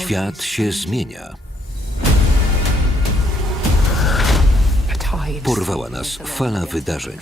Świat się zmienia. Porwała nas fala wydarzeń.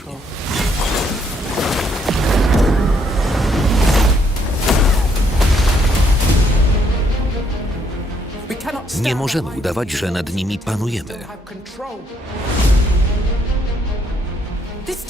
Nie możemy udawać, że nad nimi panujemy.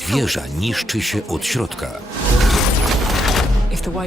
Wieża niszczy się od środka.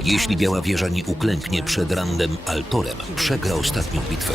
Jeśli biała wieża nie uklęknie przed Randem Altorem, przegra ostatnią bitwę.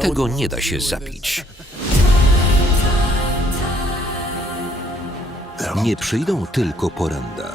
Tego nie da się zabić. Nie przyjdą tylko po Randa.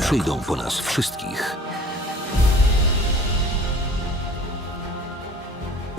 Przyjdą po nas wszystkich.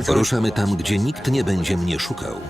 Ruszamy tam, gdzie nikt nie będzie mnie szukał.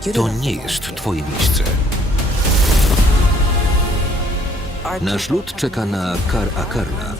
To nie jest twoje miejsce. Nasz lud czeka na Kar Akarna.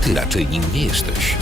Ty raczej nim nie jesteś.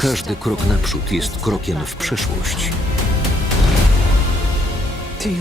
Każdy krok naprzód jest krokiem w przeszłość.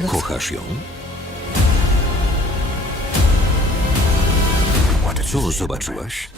Kochasz ją? Co zobaczyłaś?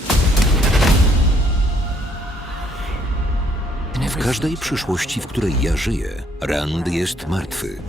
W każdej przyszłości, w której ja żyję, Rand jest martwy.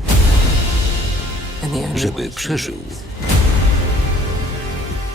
Żeby przeżył,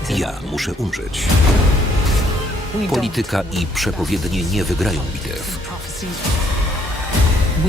ja muszę umrzeć. Polityka i przepowiednie nie wygrają bitew.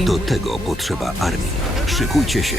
Do tego potrzeba armii. Szykujcie się.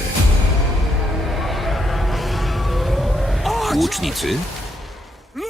Łucznicy?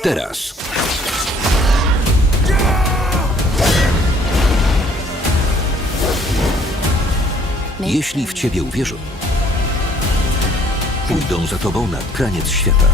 Teraz. Jeśli w ciebie uwierzą, pójdą za tobą na kraniec świata.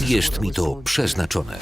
Jest mi to przeznaczone.